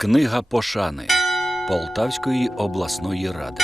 Книга пошани Полтавської обласної ради.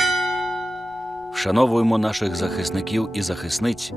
Вшановуємо наших захисників і захисниць,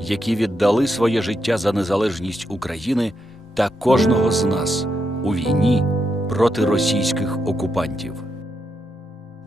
які віддали своє життя за незалежність України та кожного з нас у війні проти російських окупантів.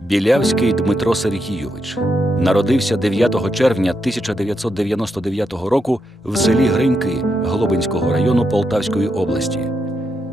Білявський Дмитро Сергійович народився 9 червня 1999 року в селі Гриньки Глобинського району Полтавської області.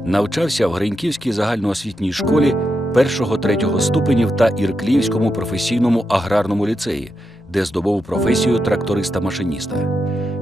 Навчався в Гриньківській загальноосвітній школі першого-третього ступенів та Іркліївському професійному аграрному ліцеї, де здобув професію тракториста-машиніста.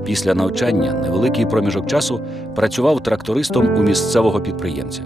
Після навчання невеликий проміжок часу працював трактористом у місцевого підприємця.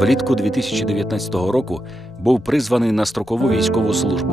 Влітку 2019 року був призваний на строкову військову службу.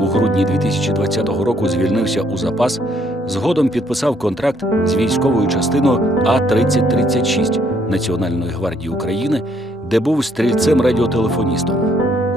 У грудні 2020 року звільнився у запас. Згодом підписав контракт з військовою частиною А-3036 Національної гвардії України, де був стрільцем-радіотелефоністом.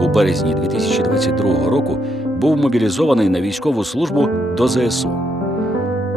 У березні 2022 року був мобілізований на військову службу до ЗСУ.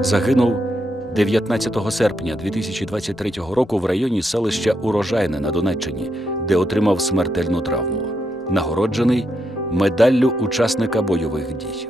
Загинув 19 серпня 2023 року в районі селища Урожайне на Донеччині, де отримав смертельну травму, нагороджений медаллю учасника бойових дій.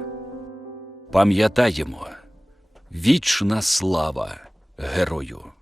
Пам'ятаємо вічна слава герою!